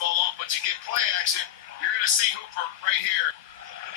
But you get play action, you're going to see Hooper right here.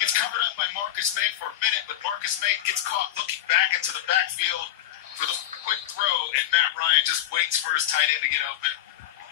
Gets covered up by Marcus Maye for a minute, but Marcus Maye gets caught looking back into the backfield for the quick throw, and Matt Ryan just waits for his tight end to get open.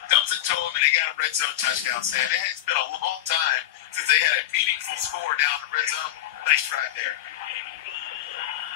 Dumps it to him, and they got a red zone touchdown. Saying it's been a long time since they had a meaningful score down the red zone. Nice try there.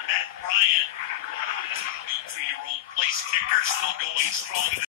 Matt Bryant, 22 year old place kicker, still going strong.